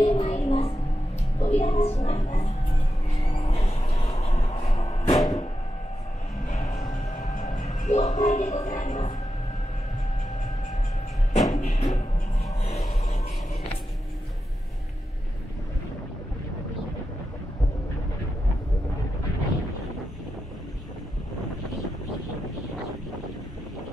上へ参ります扉が閉まります4階でございます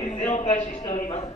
を開始しております。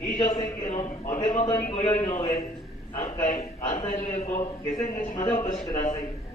以上設計のお手元にご用意の上3階案内所横下船口までお越しください。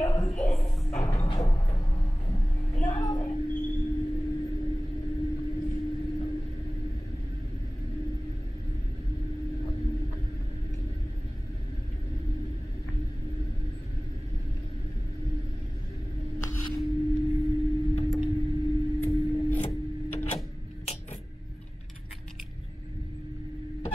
Okay. this.